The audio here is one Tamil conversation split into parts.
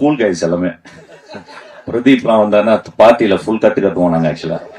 கூல் கைஸ் எல்லாமே. பிரதீப்லாம் வந்தாருன்னா பார்ட்டியில் ஃபுல் கட்டு கட்டுவோம் நாங்கள் ஆக்சுவலாக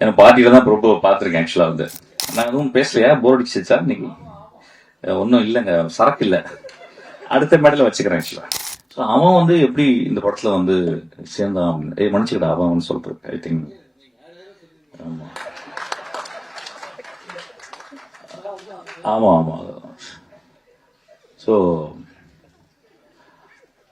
ஏன்னா பார்ட்டியில தான் பிரபு பார்த்துருக்கேன் ஆக்சுவலாக வந்து. நான் எதுவும் பேசலையா? போர் அடிச்சிச்சா இன்னைக்கு. ஒன்றும் இல்லைங்க. சரக்கு இல்லை. அடுத்த மேடையில் வச்சுக்கிறேன் ஆக்சுவலாக ஸோ அவன் வந்து எப்படி இந்த படத்தில் வந்து சேர்ந்தான் அப்படின்னு. ஏய் அவன் அவன் ஐ திங்க் ஆமாம் ஆமாம் ஆமாம் ஸோ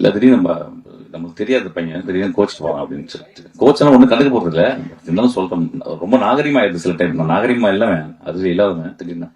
இல்லை திடீர்னு நம்ம நமக்கு தெரியாத பையன் திடீர்னு கோச்சிட்டு போவான் அப்படின்னு சொல்லிட்டு. கோச் எல்லாம் ஒன்றும் கண்டுக்க போறது இல்லை. இருந்தாலும் சொல்றேன் ரொம்ப நாகரிகமா ஆயிடுது சில டைம் நாகரிகமா இல்லவன் அது இல்லாதவன் திடீர்னு.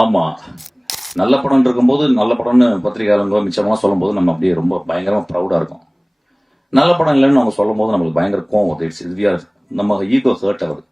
ஆமா. நல்ல படம் இருக்கும்போது நல்ல படம்னு பத்திரிகையாளங்களோ மிச்சமாக சொல்லும்போது நம்ம அப்படியே ரொம்ப பயங்கரமா ப்ரௌடா இருக்கும். நல்ல படம் இல்லைன்னு அவங்க சொல்லும் போது நம்மளுக்கு பயங்கர கோவம் வருது. இட்ஸ் இதுவியா நம்ம ஈகோ ஹர்ட் ஆகுது.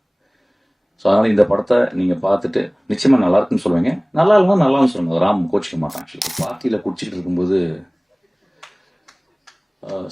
ஸோ அதனால இந்த படத்தை நீங்க பார்த்துட்டு நிச்சயமா நல்லா இருக்குன்னு சொல்லுவீங்க. நல்லா இல்லைன்னா நல்லான்னு சொல்லுங்க. ராம் கோச்சிக்க மாட்டான் ஆக்சுவலி பார்ட்டியில குடிச்சிட்டு இருக்கும்போது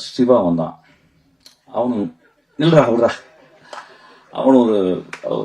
சிவா வந்தான் அவனு நில்றா விடுறா அவனும் ஒரு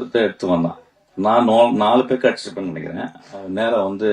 இதை எடுத்து வந்தான் நான் நோ- நாலு பேருக்கு அடிச்சிருப்பேன்னு நினைக்கிறேன் அவன் வந்து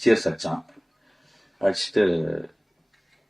சேர்ஸ் அடிச்சான் அடிச்சுட்டு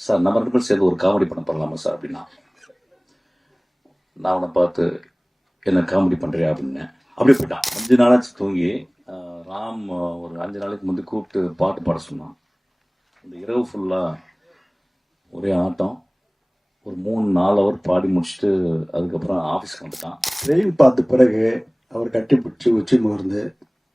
சார் நம்ம ரெண்டு பேரும் சேர்ந்து ஒரு காமெடி பண்ண பண்ணலாமா சார் அப்படின்னா நான் அவனை பார்த்து என்ன காமெடி பண்ணுறியா அப்படின்னு அப்படியே போயிட்டான் அஞ்சு நாளாச்சு தூங்கி ராம் ஒரு அஞ்சு நாளைக்கு முந்தைய கூப்பிட்டு பாட்டு பாட சொன்னான் இந்த இரவு ஃபுல்லாக ஒரே ஆட்டம். ஒரு மூணு நாலு அவர் பாடி முடிச்சுட்டு அதுக்கப்புறம் ஆஃபீஸ்க்கு வந்துட்டான். ட்ரெயின் பார்த்த பிறகு அவர் கட்டி பிடிச்சி உச்சி முகர்ந்து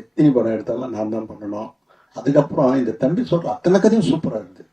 எத்தனை படம் எடுத்தாலும் நான் தான் பண்ணணும். அதுக்கப்புறம் இந்த தம்பி சொல்ற அத்தனை கதையும் சூப்பரா இருக்குது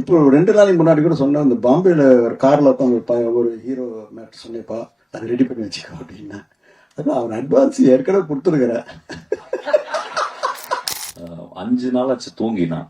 இப்போ ரெண்டு நாளைக்கு முன்னாடி கூட சொன்னேன் இந்த பாம்பேல ஒரு கார்ல உட்காந்து ஒரு ஹீரோ மேட்டர் சொன்னேப்பா. அதை ரெடி பண்ணி வச்சுக்கோ அப்படின்னா. அதான் அவன் அட்வான்ஸ் ஏற்கனவே கொடுத்துருக்கிறேன் அஞ்சு நாள் ஆச்சு தூங்கினான்.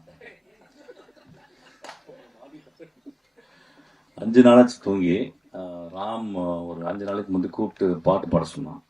அஞ்சு நாளாச்சு தூங்கி ராம் ஒரு அஞ்சு நாளைக்கு முந்தைய கூப்பிட்டு பாட்டு பாட சொன்னான்.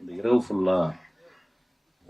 இந்த இரவு ஃபுல்லாக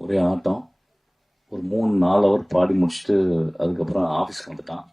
ஒரே ஆட்டம். ஒரு மூணு நாலு அவர் பாடி முடிச்சுட்டு அதுக்கப்புறம் ஆஃபீஸ்க்கு வந்துட்டான்.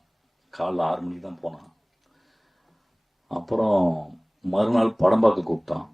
காலைல ஆறு மணிக்கு தான் போனான். அப்புறம் மறுநாள் படம் பார்க்க கூப்பிட்டான்.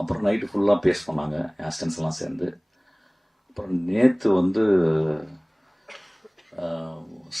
அப்புறம் நைட்டு ஃபுல்லாக பேஸ் பண்ணாங்க ஆஸ்டன்ஸ் எல்லாம் சேர்ந்து. அப்புறம் நேற்று வந்து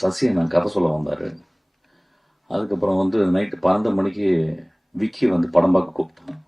சசியை சசி நான் கதை சொல்ல வந்தார். அதுக்கப்புறம் வந்து நைட்டு பன்னெண்டு மணிக்கு விக்கி வந்து படம் பார்க்க கூப்பிட்டான்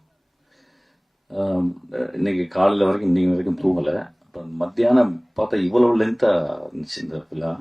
இன்றைக்கி இன்னைக்கு காலையில் வரைக்கும் இன்னைக்கு வரைக்கும் தூங்கலை. அப்புறம் மத்தியானம் பார்த்தா இவ்வளவு லென்த்தாக இருந்துச்சு இந்த விழா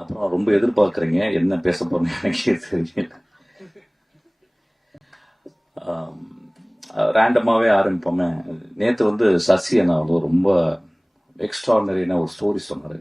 அப்புறம் ரொம்ப எதிர்பார்க்குறீங்க. என்ன பேச போகிறேன்னு எனக்கே தெரியல. ரேண்டமாகவே ஆரம்பிப்போமே. நேற்று வந்து சசி அண்ணா ரொம்ப எக்ஸ்ட்ராடனரியான ஒரு ஸ்டோரி சொன்னார்.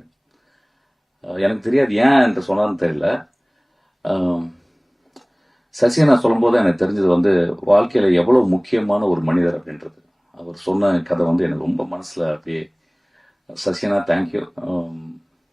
எனக்கு தெரியாது ஏன் என்று சொன்னார்னு தெரியல. சசி நான் சொல்லும்போது எனக்கு தெரிஞ்சது வந்து வாழ்க்கையில் எவ்வளோ முக்கியமான ஒரு மனிதர் அப்படின்றது. அவர் சொன்ன கதை வந்து எனக்கு ரொம்ப மனசில் அப்படியே சசியனா தேங்க்யூ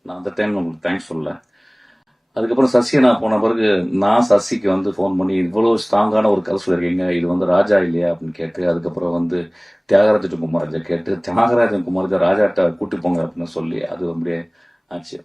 நான் அந்த டைம் உங்களுக்கு தேங்க்ஸ் சொல்லலை. அதுக்கப்புறம் சசி நான் போன பிறகு நான் சசிக்கு வந்து ஃபோன் பண்ணி இவ்வளோ ஸ்ட்ராங்கான ஒரு கதை சொல்லியிருக்கீங்க. இது வந்து ராஜா இல்லையா? அப்படின்னு கேட்டு அதுக்கப்புறம் வந்து தியாகராஜன் குமாரஜா கேட்டு தியாகராஜன் குமாரஜா ராஜாட்ட கூட்டி போங்க அப்படின்னு சொல்லி அது அப்படியே ஆச்சு.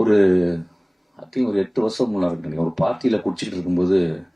ஒரு ஐ திங்க் ஒரு எட்டு வருஷம் முன்னாடி நினைக்கிறேன். ஒரு பார்ட்டியில் குடிச்சிட்டு இருக்கும்போது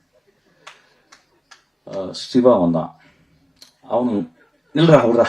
சிவா வந்தான். அவனு நில்றா விடுறா.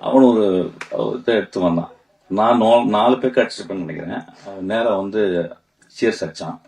அவனும் ஒரு இதை எடுத்து வந்தான். நான் நோ- நாலு பேருக்கு அடிச்சிருப்பேன்னு நினைக்கிறேன். அவன் வந்து சேர்ஸ் அடிச்சான்.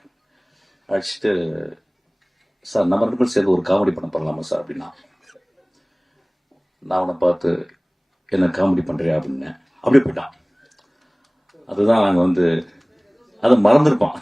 அடிச்சுட்டு சார் நம்ம ரெண்டு பேரும் சேர்ந்து ஒரு காமெடி பண்ண பண்ணலாமா சார்? அப்படின்னா நான் அவனை பார்த்து என்ன காமெடி பண்ணுறியா அப்படின்னு அப்படியே போயிட்டான். அதுதான் நாங்க வந்து அதை மறந்துருப்பான்.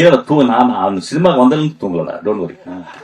இல்ல தூங்க நான் அந்த சினிமாக்கு வந்தாலும் தூங்கலடா டோன்ட் வரி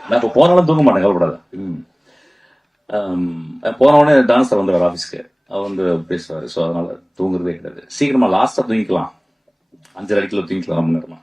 நான் இப்போ போனாலும் தூங்க மாட்டேன் கவலைப்படாத. ம். ஆம், போன உடனே டான்ஸர் வந்துடுவார் ஆஃபீஸ்க்கு அவர் வந்து பேசுவார். ஸோ அதனால தூங்குறதே கிடையாது. சீக்கிரமா லாஸ்டா தூங்கிக்கலாம். அஞ்சரை அடிக்கல தூங்கிக்கலாம் நேரமா.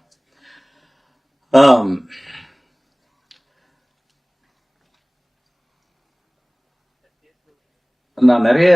நான் நிறைய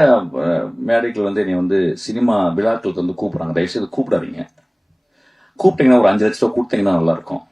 மேடைகள் வந்து என்னை வந்து சினிமா விழாக்களுக்கு வந்து கூப்பிடுறாங்க. தயவுசெய்து கூப்பிடாதீங்க. கூப்பிட்டீங்கன்னா ஒரு அஞ்சு லட்ச ரூபா கொடுத்தீங்கன்னா நல்லா இருக்கும்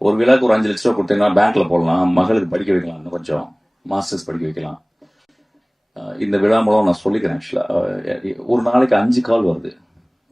ஒரு விழாக்கு ஒரு அஞ்சு லட்ச ரூபா கொடுத்தீங்கன்னா பேங்க்ல போடலாம் மகளுக்கு படிக்க வைக்கலாம் இன்னும் கொஞ்சம் மாஸ்டர்ஸ் படிக்க வைக்கலாம். இந்த விழா மூலம் நான் சொல்லிக்கிறேன் ஆக்சுவலா ஒரு நாளைக்கு அஞ்சு கால் வருது.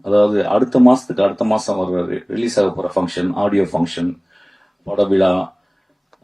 அதாவது அடுத்த மாசத்துக்கு அடுத்த மாசம் வர ரிலீஸ் ஆக போற ஃபங்க்ஷன் ஆடியோ ஃபங்க்ஷன் பட விழா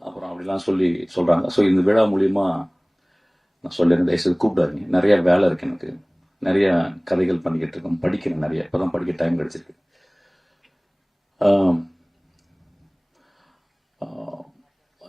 அப்புறம் அப்படிலாம் சொல்லி சொல்றாங்க. ஸோ இந்த விழா மூலியமா நான் சொல்லியிருந்தேன் தயவுசெய்து கூப்பிடாதீங்க. நிறைய வேலை இருக்கு எனக்கு. நிறைய கதைகள் பண்ணிக்கிட்டு இருக்கோம். படிக்கிறேன் நிறைய. இப்பதான் படிக்க டைம் கிடைச்சிருக்கு.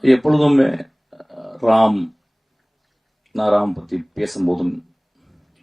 எப்பொழுதுமே ராம் நான் ராம் பற்றி பேசும்போதும்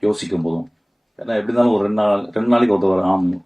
யோசிக்கும் போதும் ஏன்னா எப்படி இருந்தாலும் ஒரு ரெண்டு நாள் ரெண்டு நாளைக்கு ஒருத்தர் ராம்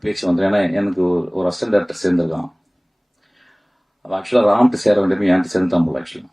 பேச்சு வந்துடும் ஏன்னா எனக்கு ஒரு- ஒரு அசிஸ்டன்ட் டேரக்டர் சேர்ந்துருக்கான். அது ஆக்சுவலாக ராம்கிட்ட சேர வேண்டியமே என்கிட்ட சேர்ந்தான் போல ஆக்சுவலாக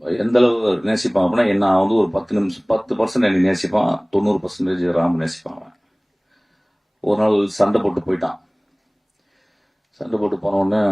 எந்த அளவு நேசிப்பான் அப்படின்னா என்ன வந்து ஒரு பத்து நிமிஷம் பத்து பர்சன்ட் என்னை நேசிப்பான் தொண்ணூறு பர்சன்டேஜ் ராம் நேசிப்பான் அவன். ஒரு நாள் சண்டை போட்டு போயிட்டான். சண்டை போட்டு போனவுடனே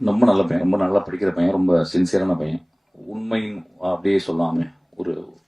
ரொம்ப நல்ல பையன் ரொம்ப நல்லா படிக்கிற பையன் ரொம்ப சின்சியரான பையன். உண்மையும் அப்படியே சொல்லாமே. ஒரு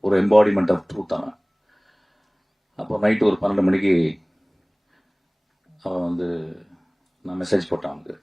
ஒரு எம்பாடிமெண்ட் ஆஃப் ட்ரூத் அவன். அப்போ நைட்டு ஒரு பன்னெண்டு மணிக்கு அவன் வந்து நான் மெசேஜ் போட்டான் அவனுக்கு.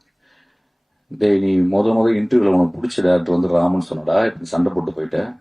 டேய் நீ முத முத இன்டர்வியூல உனக்கு பிடிச்ச டேரக்டர் வந்து ராமன் சொன்னடா இப்படி சண்டை போட்டு போயிட்டேன்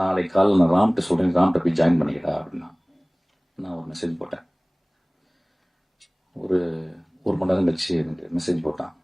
நாளைக்கு காலையில் நான் ராம்கிட்ட சொல்கிறேன் ராம்கிட்ட போய் ஜாயின் பண்ணிக்கடா அப்படின்னா. நான் ஒரு மெசேஜ் போட்டேன். ஒரு ஒரு மணி நேரம் கழிச்சு எனக்கு மெசேஜ் போட்டான்.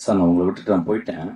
சார் நான் உங்களை விட்டுட்டு நான் போயிட்டேன்.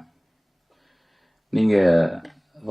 நீங்கள்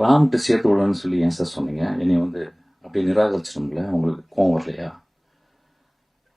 ராம்கிட்ட சேர்த்து விடணும்னு சொல்லி ஏன் சார் சொன்னீங்க? என்னை வந்து அப்படியே நிராகரிச்சிடும்ல உங்களுக்கு கோவம் வரலையா?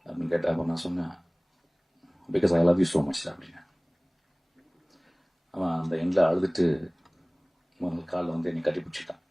அப்படின்னு கேட்டால் அப்போ நான் சொன்னேன் because I love you so much அப்படின்னு. அவன் அந்த எண்டில் அழுதுட்டு முதல் காலில் வந்து என்னை கட்டி பிடிச்சிட்டான்.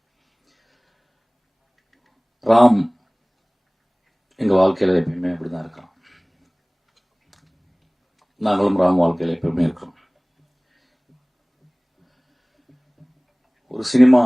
ராம் எங்கள் வாழ்க்கையில் எப்பயுமே அப்படிதான் இருக்கான். நாங்களும் ராம் வாழ்க்கையில் எப்பயுமே இருக்கிறோம். ஒரு சினிமா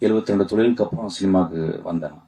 72 ரெண்டு தொழிலுக்கு அப்புறம் சினிமாவுக்கு வந்தேன்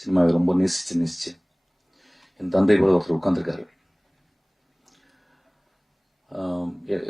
சினிமாவை ரொம்ப நேசிச்சு நேசிச்சு. என் தந்தை கூட ஒருத்தர் உட்காந்துருக்காரு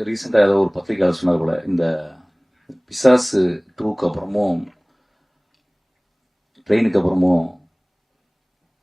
ரீசெண்டாக ஏதோ ஒரு பத்திரிகையாளர் சொன்னார் கூட இந்த பிசாசு டூக்கு அப்புறமும் ட்ரெயினுக்கு அப்புறமும்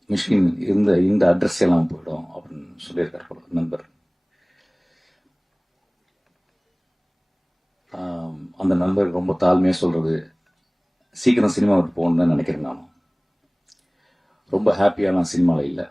மிஷின் இருந்த இந்த அட்ரஸ் எல்லாம் போயிடும் அப்படின்னு சொல்லியிருக்காரு போல நண்பர். அந்த நண்பர் ரொம்ப தாழ்மையாக சொல்கிறது சீக்கிரம் சினிமா விட்டு போகணும்னு தான் நினைக்கிறேன் நானும். ரொம்ப ஹாப்பியாலாம் சினிமாவில் இல்லை.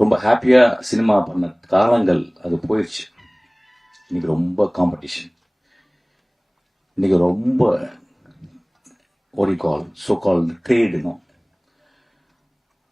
ரொம்ப ஹாப்பியாக சினிமா பண்ண காலங்கள் அது போயிடுச்சு இன்னைக்கு ரொம்ப காம்படிஷன் இன்னைக்கு ரொம்ப ஓடி கால் சோ கால் ட்ரேடுனும்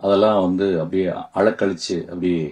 அதெல்லாம் வந்து அப்படியே அழக்கழிச்சு அப்படியே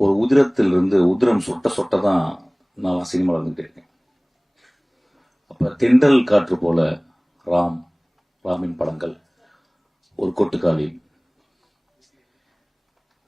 ஒரு உதிரத்தில் இருந்து உதிரம் சொட்ட சொட்ட தான் நான் சினிமாவில் இருந்துட்டு இருக்கேன். அப்போ தென்றல் காற்று போல ராம் ராமின் படங்கள் ஒரு கொட்டுக்காளி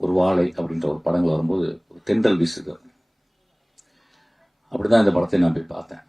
ஒரு வாழை அப்படின்ற ஒரு படங்கள் வரும்போது ஒரு தென்றல் வீசுது. அப்படிதான் இந்த படத்தை நான் போய் பார்த்தேன்.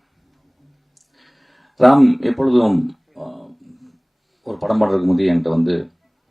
ராம் எப்பொழுதும் ஒரு படம் பாடுறதுக்கு முந்தைய என்கிட்ட வந்து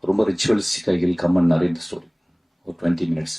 ரொம்ப ரிச்சுவலிஸ்டிக்காக he'll come and narrate story ஒரு டுவெண்ட்டி மினிட்ஸ்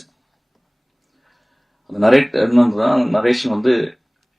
அந்த நரேட் என்னதான் நரேஷன் வந்து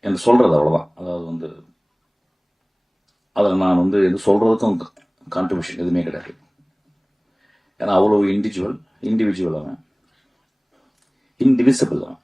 என்ன சொல்றது அவ்வளோதான் அதாவது வந்து அதில் நான் வந்து எது சொல்றதுக்கும் கான்ட்ரிபியூஷன் எதுவுமே கிடையாது. ஏன்னா அவ்வளோ இண்டிவிஜுவல் இண்டிவிஜுவல் அவன். இன்டிவிசிபிள் அவன்.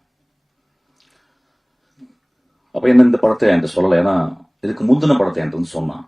அப்போ என்ன இந்த படத்தை என்கிட்ட சொல்லலை? ஏன்னா இதுக்கு முந்தின படத்தை என்கிட்ட வந்து சொன்னான்.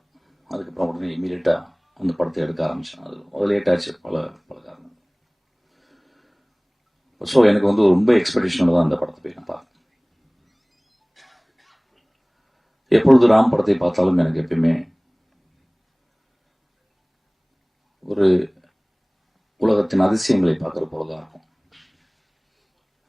அதுக்கப்புறம் உடனே இமீடியட்டாக அந்த படத்தை எடுக்க ஆரம்பித்தான் அது அது லேட் ஆச்சு பல பல காரணம் ஸோ எனக்கு வந்து ரொம்ப எக்ஸ்பெக்டேஷனோட தான் அந்த படத்தை போய் நான் பார்த்தேன். எப்பொழுது ராம் படத்தை பார்த்தாலும் எனக்கு எப்பயுமே ஒரு உலகத்தின் அதிசயங்களை பார்க்குற போல இருக்கும்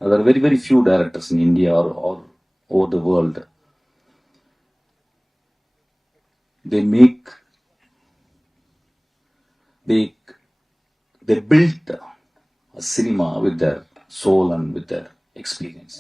other very very few directors in India are are over the world they make they they build cinema with their soul and with their experience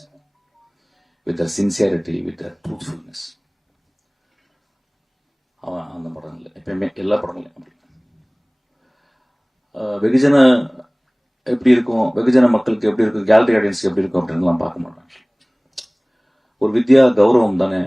with their sincerity with their truthfulness அவன் அந்த படங்கள் எப்பயுமே எல்லா படங்களையும் அப்படி வெகுஜன எப்படி இருக்கும்? வெகுஜன மக்களுக்கு எப்படி இருக்கும்? கேலரி ஆடியன்ஸ் எப்படி இருக்கும் அப்படின்லாம் பார்க்க மாட்டாங்க ஒரு வித்யா கௌரவம் தானே?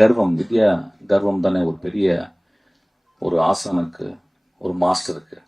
கர்வம் வித்யா கர்வம் தானே ஒரு பெரிய ஒரு ஆசனுக்கு ஒரு மாஸ்டருக்கு.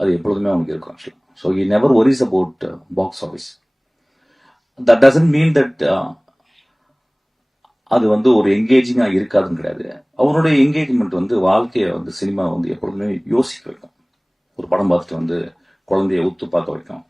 அது எப்பொழுதுமே அவனுக்கு இருக்கும் actually so he never worries about box office that doesn't mean that அது வந்து ஒரு என்கேஜிங்காக இருக்காதுன்னு கிடையாது. அவனுடைய என்கேஜ்மெண்ட் வந்து வாழ்க்கையை வந்து சினிமா வந்து எப்பொழுதுமே யோசிக்க வைக்கும். ஒரு படம் பார்த்துட்டு வந்து குழந்தைய உத்து பார்க்க வைக்கும்.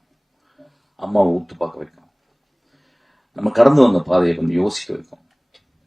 அம்மாவை ஊத்து பார்க்க வைக்கும். நம்ம கடந்து வந்த பாதையை கொஞ்சம் யோசிக்க வைக்கும்.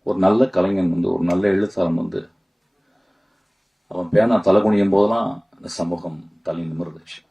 ஒரு நல்ல கலைஞன் வந்து ஒரு நல்ல எழுத்தாளன் வந்து அவன் பேனா தலை குனியும் போதெல்லாம் இந்த சமூகம் தலை நிமிர்ந்துச்சு.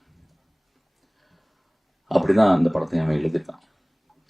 அப்படிதான் அந்த படத்தை அவன் எழுதிட்டான்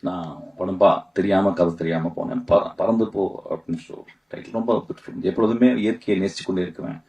நான் படம் பா தெரியாம கதை தெரியாம போனேன். பற- பறந்து போ அப்படின்னு சொல்லி டைட்டில் ரொம்ப எப்பொழுதுமே இயற்கையை நேசிச்சு கொண்டே இருக்குவேன்.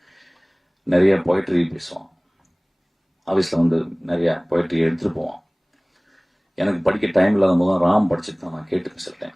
நிறைய பொயட்ரி பேசுவான். ஆஃபீஸில் வந்து நிறையா போய்ட்டு எடுத்துகிட்டு போவான் எனக்கு படிக்க டைம் இல்லாத போது தான் ராம் படிச்சுட்டு தான் நான் கேட்டு பேசிட்டேன்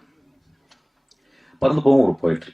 பறந்து போவோம் ஒரு பொயட்ரி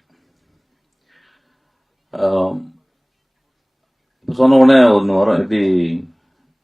இப்போ சொன்ன உடனே ஒன்று வரும். எப்படி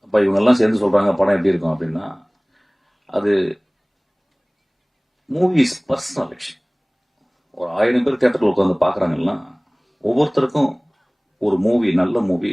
அப்போ இவங்கெல்லாம் சேர்ந்து சொல்கிறாங்க படம் எப்படி இருக்கும் அப்படின்னா அது மூவிஸ் பர்சனல் விஷயம் ஒரு ஆயிரம் பேர் தேட்டரில் உட்காந்து பார்க்குறாங்கன்னா ஒவ்வொருத்தருக்கும் ஒரு மூவி நல்ல மூவி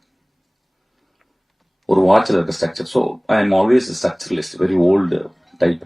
ஒரு வாட்சில் இருக்க structure so I am always structuralist very old type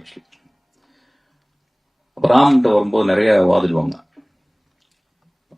அப்போ ராம்கிட்ட வரும்போது நிறைய வாதிடுவாங்க.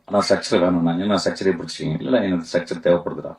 ஆனால் ஸ்ட்ரக்சர் வேணும் நான் என்ன ஸ்ட்ரக்சரே பிடிச்சிங்க இல்லை எனக்கு ஸ்ட்ரக்சர் தேவைப்படுதுடா.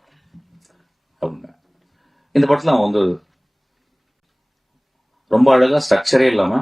அப்படின்னு. இந்த படத்தில் அவன் வந்து ரொம்ப அழகா ஸ்ட்ரக்சரே இல்லாம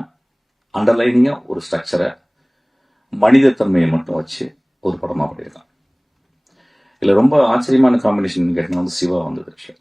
அண்டர்லைனிங்காக ஒரு ஸ்ட்ரக்சரை மனிதத்தன்மையை மட்டும் வச்சு ஒரு படமா பண்ணியிருக்கான். இதுல ரொம்ப ஆச்சரியமான காம்பினேஷன் கேட்டீங்கன்னா வந்து சிவா வந்தது actually.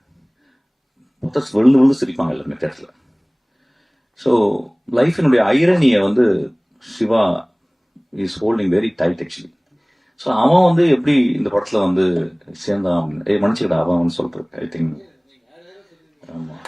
மொத்தம் விழுந்து விழுந்து சிரிப்பாங்க எல்லாருமே தேட்டரில் ஸோ லைஃபினுடைய ஐரனியை வந்து Shiva is holding very tight actually so அவன் வந்து எப்படி இந்த படத்தில் வந்து சேர்ந்தான் அப்படின்னு ஏய் அவன் வந்து சொல்றது ஐ திங்க் ஆமாம்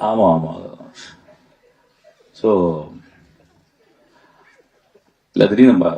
ஆமாம் ஆமாம் ஸோ இல்லை திடீர்னு நம்ம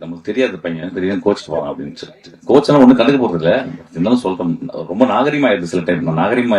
நமக்கு தெரியாத பையன் தெரியாது கோச் போவான் அப்படின்னு சொல்லிட்டு. கோச் எல்லாம் ஒன்றும் கண்டுக்க போறது இல்ல. இருந்தாலும் சொல்றேன். ரொம்ப நாகரிகமா ஆயிடுது சில டைம் நான் நாகரிகமா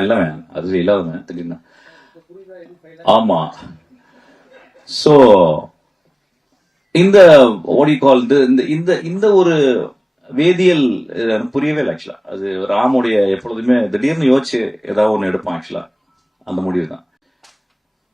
அது இல்லாதவன் திடீர்னு. ஆமா. சோ இந்த ஓடி கால் இந்த இந்த இந்த ஒரு வேதியியல் புரியவே இல்லை ஆக்சுவலா அது ராமுடைய எப்பொழுதுமே திடீர்னு யோசிச்சு ஏதாவது ஒன்று எடுப்பான் ஆக்சுவலா அந்த முடிவு தான்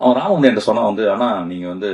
அவன் ராம வந்து என்கிட்ட சொன்னான் வந்து ஆனா நீங்க வந்து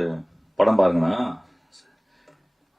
படம் பாருங்கன்னா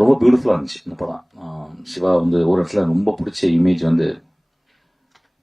ரொம்ப பியூட்டிஃபுல்லாக இருந்துச்சு இந்த படம். சிவா வந்து ஒரு இடத்துல ரொம்ப பிடிச்ச இமேஜ் வந்து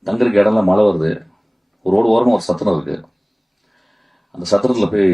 தங்குறதுக்கு இடம்லாம் மழை வருது. ரோடு ஓரமாக ஒரு சத்திரம் இருக்குது அந்த சத்திரத்தில் போய்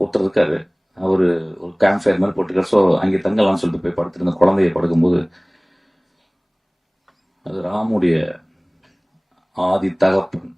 ஒருத்தர் இருக்காரு. அவர் ஒரு கேம்ப் ஃபயர் மாதிரி போட்டுக்கார். ஸோ அங்கே தங்கலாம்னு சொல்லிட்டு போய் படுத்துருந்த குழந்தைய படுக்கும்போது அது ராமுடைய ஆதி தகப்பன்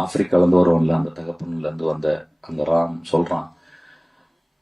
ஆப்பிரிக்காலேருந்து வருவான்ல அந்த தகப்பன்லேருந்து வந்த அந்த ராம் சொல்கிறான்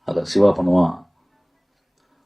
அதை சிவா பண்ணுவான்.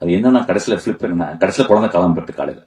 அது என்னன்னா கடைசியில் ஃபிளிப் என்ன? கடைசியில் குழந்தை கிளம்பிட்டு காலையில்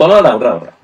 சொல்லடா விட்றா விட்றா.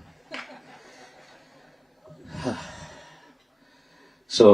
ஸோ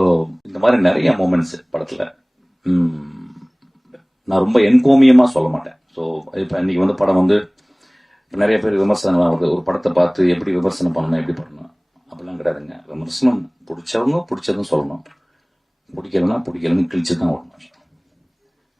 இந்த மாதிரி நிறைய மூமெண்ட்ஸ் படத்தில். நான் ரொம்ப என்கோமியமா சொல்ல மாட்டேன். ஸோ இப்போ இன்னைக்கு வந்து படம் வந்து நிறைய பேர் விமர்சனம் ஆகுது ஒரு படத்தை பார்த்து எப்படி விமர்சனம் பண்ணணும் எப்படி பண்ணணும்? அப்படிலாம் கிடையாதுங்க. விமர்சனம் பிடிச்சவங்க பிடிச்சதும் சொல்லணும். பிடிக்கலன்னா பிடிக்கலன்னு கிழிச்சு தான் ஓடணும்.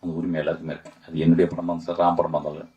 அந்த உரிமை எல்லாருக்குமே இருக்கு. அது என்னுடைய படமாக இருந்தாலும் ராம் படமாக இருந்தாலும்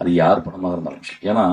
அது யார் படமாக இருந்தாலும் ஏன்னா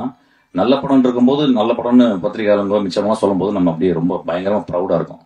நல்ல படம் இருக்கும்போது நல்ல படம்னு பத்திரிகையாளங்க மிச்சமாக சொல்லும்போது நம்ம அப்படியே ரொம்ப பயங்கரமாக ப்ரௌடாக இருக்கும்.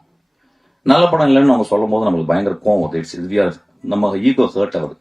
நல்ல படம் இல்லைன்னு அவங்க சொல்லும் போது நம்மளுக்கு பயங்கர கோவம் வருது இட்ஸ் இதுவியாக நம்ம ஈகோ ஹர்ட் ஆகுது.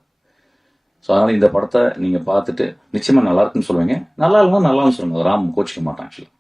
ஸோ அதனால் இந்த படத்தை நீங்கள் பார்த்துட்டு நிச்சயமாக நல்லா இருக்குன்னு சொல்லுவீங்க. நல்லா இல்லைனா நல்லான்னு சொல்லுங்க. ராம் கோச்சிக்க மாட்டான் actually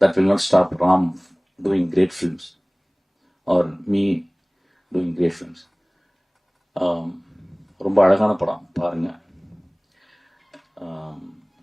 that will not stop Ram doing great films or me doing great films ரொம்ப அழகான படம் பாருங்க.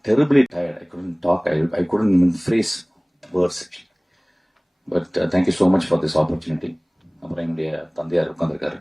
Terribly tired I couldn't talk I I couldn't phrase words but thank you so much for this opportunity அப்புறம் என்னுடைய தந்தையார் உட்காந்துருக்காரு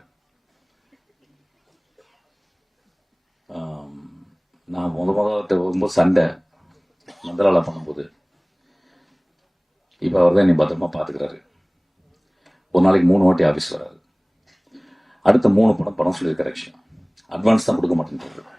நான் முத முத ரொம்ப சண்டை மந்தலால பண்ணும்போது இப்போ அவர் தான் என்னை பத்திரமா பார்த்துக்கிறாரு ஒரு நாளைக்கு மூணு வாட்டி ஆஃபீஸ் வராது அடுத்த மூணு படம் படம் சொல்லியிருக்காரு விஷயம் அட்வான்ஸ் தான் கொடுக்க மாட்டேன்னு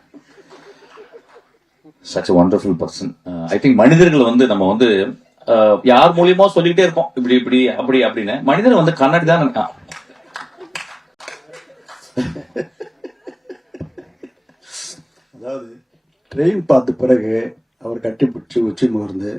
such wonderful person I think மனிதர்கள் வந்து நம்ம வந்து uh, யார் மூலியமா சொல்லிக்கிட்டே இருப்போம். இப்படி இப்படி அப்படி அப்படின்னு. மனிதர் வந்து கண்ணாடி தான் நினைக்கான். அதாவது ட்ரெயின் பார்த்த பிறகு அவர் கட்டிப்பிடிச்சு உச்சி முகர்ந்து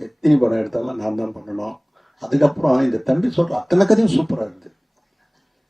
எத்தனை படம் எடுத்தாலும் நான் தான் பண்ணணும். அதுக்கப்புறம் இந்த தம்பி சொல்ற அத்தனை கதையும் சூப்பராக இருக்குது.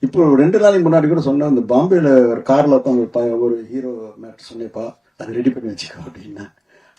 இப்போ ரெண்டு நாளைக்கு முன்னாடி கூட சொன்ன இந்த பாம்பேல ஒரு கார்ல தான் ஒரு ஹீரோ மேட் சொன்னேப்பா அதை ரெடி பண்ணி வச்சுக்கோ அப்படின்னா.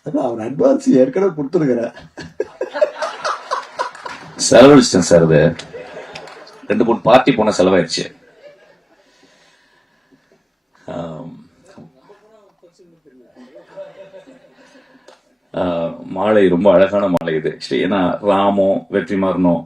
அதான் அவன் அட்வான்ஸ் ஏற்கனவே கொடுத்துருக்கிறேன் செலவழிச்சிட்டேன் சார் அது. ரெண்டு மூணு பார்ட்டி போன செலவாயிடுச்சு மாலை ரொம்ப அழகான மாலை இது. ஏன்னா ராமோ வெற்றிமாறனும்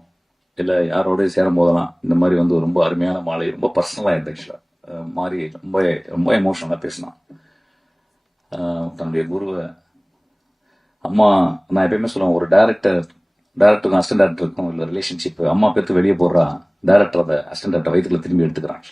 இல்லை யாரோடய சேரும் போதெல்லாம் இந்த மாதிரி வந்து ரொம்ப அருமையான மாலை ரொம்ப பர்சனலாக இருந்துச்சு. மாறி ரொம்ப ரொம்ப எமோஷனலாக பேசினான். தன்னுடைய குருவை. அம்மா நான் எப்பயுமே சொல்லுவேன் ஒரு டேரக்டர் டேரக்டருக்கும் அசிஸ்டன்ட் டேரக்டருக்கும் இல்லை ரிலேஷன்ஷிப் அம்மா பேத்து வெளியே போடுறா டேரக்டர் அதை அசிஸ்டன்ட் டேரக்டர் வயிற்றுல திரும்பி எடுத்துக்கிறான்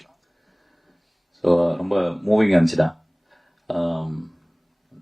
ஸோ ரொம்ப மூவிங் இருந்துச்சுடா.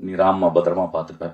நீ ராமா பத்திரமா பார்த்துப்ப.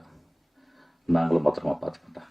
நாங்களும் பத்திரமா பார்த்துக்கிட்டேன்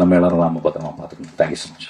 நம்ம எல்லாரும் ராம பத்திரமா பார்த்துக்கணும். Thank you so much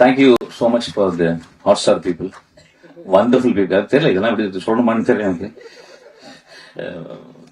thank you so much for the Hotstar people wonderful people தெரியல இதெல்லாம் எப்படி சொல்லணுமான்னு தெரியல எனக்கு.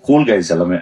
கூல் கைஸ் எல்லாமே.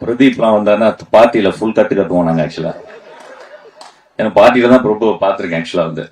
பிரதீப்லாம் வந்தாருன்னா பார்ட்டியில் ஃபுல் கட்டு கட்டுவோம் நாங்கள் ஆக்சுவலாக ஏன்னா பார்ட்டியில தான் ரொம்ப பார்த்துருக்கேன் ஆக்சுவலாக வந்து.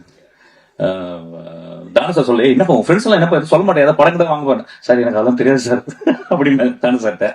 தானு சார் சொல்லி என்னப்பா ஃப்ரெண்ட்ஸ் எல்லாம் என்னப்பா சொல்ல மாட்டேன் ஏதாவது படம் தான் வாங்குவேன் சார் எனக்கு அதெல்லாம் தெரியாது சார் அப்படின்னு தானு சார்ட்ட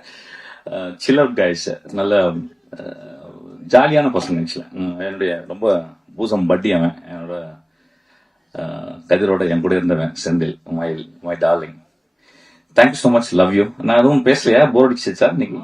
சில் அவுட் கைஸ் நல்ல ஜாலியான பசங்க ஆக்சுவலாக என்னுடைய ரொம்ப பூசம் பட்டி அவன் என்னோட கதிரோட என் கூட இருந்தவன் Senthil my my darling thank you so much love you நான் எதுவும் பேசலையா? போர் அடிச்சு சார் இன்னைக்கு?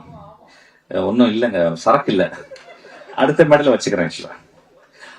ஒன்றும் இல்லைங்க சரக்கு இல்லை. அடுத்த மேடையில் வச்சுக்கிறேன் ஆக்சுவலா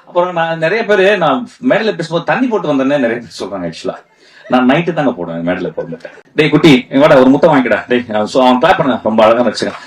அப்புறம் நான் நிறைய பேர் நான் மேடையில பேசும்போது தண்ணி போட்டு வந்தேன்னே நிறைய பேர் சொல்கிறாங்க ஆக்சுவலா நான் நைட்டு தாங்க போடுவேன் மேடையில போட்டு டேய் குட்டி இங்க ஒரு முத்தம் வாங்கிடா டேய் ஸோ அவன் கிளாப் பண்ண ரொம்ப அழகாக வச்சுக்கேன்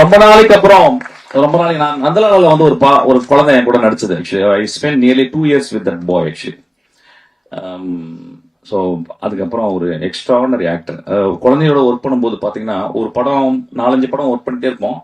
ரொம்ப நாளைக்கு அப்புறம் ரொம்ப நாளைக்கு நான் நந்தலால வந்து ஒரு பா ஒரு குழந்தை என் கூட நடிச்சது actually I spend nearly two years with that boy actually so அதுக்கப்புறம் ஒரு எக்ஸ்ட்ராடனரி ஆக்டர் uh, குழந்தையோட ஒர்க் பண்ணும்போது பார்த்தீங்கன்னா ஒரு படம் நாலஞ்சு படம் ஒர்க் பண்ணிட்டே இருப்போம்.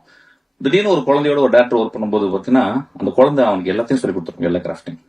திடீர்னு ஒரு குழந்தையோட ஒரு டேரக்டர் ஒர்க் பண்ணும்போது பார்த்தீங்கன்னா அந்த குழந்தை அவனுக்கு எல்லாத்தையும் சொல்லி கொடுத்துருக்கும் எல்லா கிராஃப்டிங்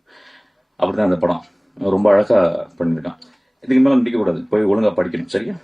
அப்படிதான் அந்த படம். ரொம்ப அழகாக பண்ணியிருக்கான். இதுக்கு மேலே முடிக்கக்கூடாது போய் ஒழுங்காக படிக்கணும் சரியா?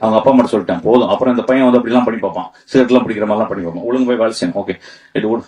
அவங்க அப்பா மட்டும் சொல்லிட்டேன் போதும். அப்புறம் இந்த பையன் வந்து அப்படிலாம் பண்ணி பார்ப்பான். சிகரெட்லாம் பிடிக்கிற மாதிரிலாம் பண்ணி பார்ப்பான். ஒழுங்கு போய் வேலை செய்யணும். ஓகே இது ஓடு.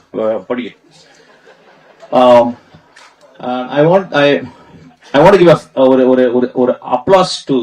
I want I I want give ஒரு ஒரு ஒரு ஒரு அப்ளாஸ் டு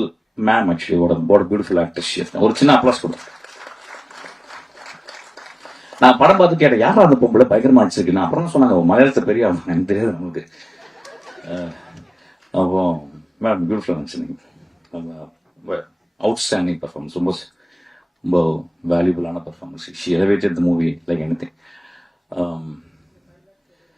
மேம் ஆக்சுவலி ஒரு a what ஒரு சின்ன அப்ளாஸ் கொடுங்க. நான் படம் பார்த்து கேட்டேன் யாரும் அந்த பொம்பளை? பயங்கரமா அடிச்சிருக்கேன் அப்புறம் சொன்னாங்க மலையாளத்தை பெரிய ஆளு." எனக்கு தெரியாது நமக்கு uh, அப்போ மேம் பியூட்டிஃபுல்லாக இருந்துச்சு. அவுட்ஸ்டாண்டிங் பர்ஃபார்மன்ஸ் ரொம்ப ரொம்ப வேல்யூபிளான performance she elevated the movie like any thing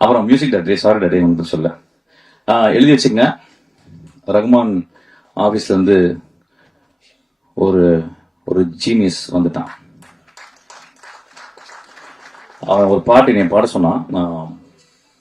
அப்புறம் மியூசிக் டே சாரி டே வந்து சொல்ல எழுதி வச்சுங்க ரகுமான் ஆஃபீஸ்லேருந்து ஒரு ஒரு ஜீனியஸ் வந்துட்டான். அவன் ஒரு பாட்டு என்னை பாட சொன்னான். நான்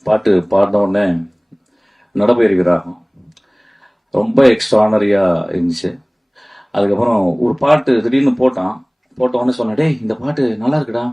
பாட்டு பாடின உடனே நடப்பயிறுகிறாகும் ரொம்ப எக்ஸ்ட்ரானரியாக இருந்துச்சு. அதுக்கப்புறம் ஒரு பாட்டு திடீர்னு போட்டான். போட்ட உடனே சொன்னேன் டேய் இந்த பாட்டு நல்லா இருக்குடா.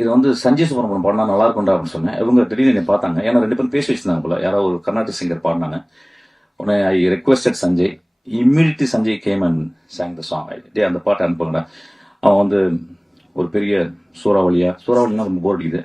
இது வந்து சஞ்சய் சுப்ரமணியம் பாடினா நல்லா இருக்கும்டா அப்படின்னு சொன்னேன். இவங்க திடீர்னு என்னை பார்த்தாங்க. ஏன்னா ரெண்டு பேரும் பேசி வச்சிருந்தாங்க போல. யாரோ ஒரு கர்நாடக சிங்கர் பாடினாங்க. உடனே I requested Sanjay. Immediately Sanjay came and sang the song டே அந்த பாட்டு அனுப்புங்கடா. அவன் வந்து ஒரு பெரிய சூறாவளியா சூறாவளினா ரொம்ப போர் அடிக்குது.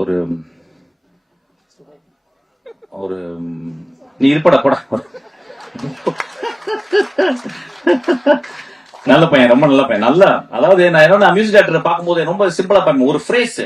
ஒரு ஒரு நீ இருப்படா போடா. நல்ல பையன் ரொம்ப நல்ல பையன். நல்ல அதாவது நான் என்னோட மியூசிக் டேரக்டர் பார்க்கும்போது ரொம்ப சிம்பிளா பையன் ஒரு ஃப்ரேஸ்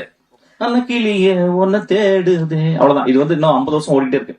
நல்ல கிளியே ஒன்ன தேடுதே. அவ்வளவுதான். இது வந்து இன்னும் ஐம்பது வருஷம் ஓடிட்டே இருக்கு.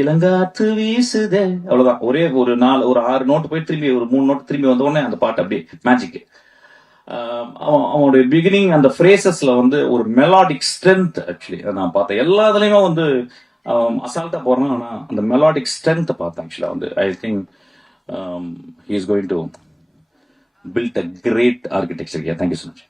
இளங்காத்து வீசுதே. அவ்வளவுதான். ஒரே ஒரு நாலு ஒரு ஆறு நோட்டு போய் திரும்பி ஒரு மூணு நோட்டு திரும்பி வந்த உடனே அந்த பாட்டு அப்படியே மேஜிக் அவன் அவனுடைய பிகினிங் அந்த ஃப்ரேசஸ்ல வந்து ஒரு மெலாடிக் ஸ்ட்ரென்த் ஆக்சுவலி நான் பார்த்தேன். எல்லா இதுலயுமே வந்து அசால்ட்டா போறான் ஆனா அந்த மெலாடிக் ஸ்ட்ரென்த் பார்த்தேன் ஆக்சுவலா வந்து I think um, he is going to build a great architecture here. Thank you so much.